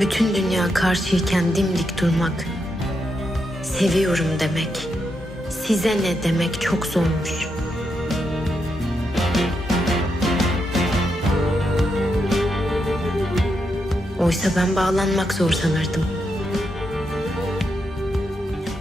Bütün dünya karşıyken dimdik durmak, seviyorum demek, size ne demek çok zormuş. Oysa ben bağlanmak zor sanırdım.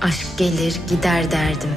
Aşk gelir gider derdim.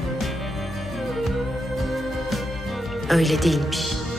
Öyle değilmiş.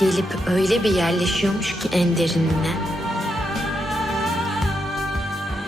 Gelip öyle bir yerleşiyormuş ki en derinine.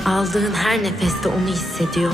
Aldığın her nefeste onu hissediyor.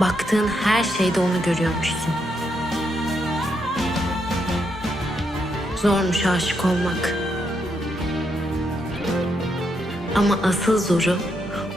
Baktığın her şeyde onu görüyormuşsun. Zormuş aşık olmak. Ama asıl zoru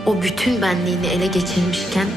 o bütün benliğini ele geçirmişken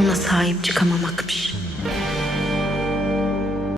ona sahip çıkamamakmış.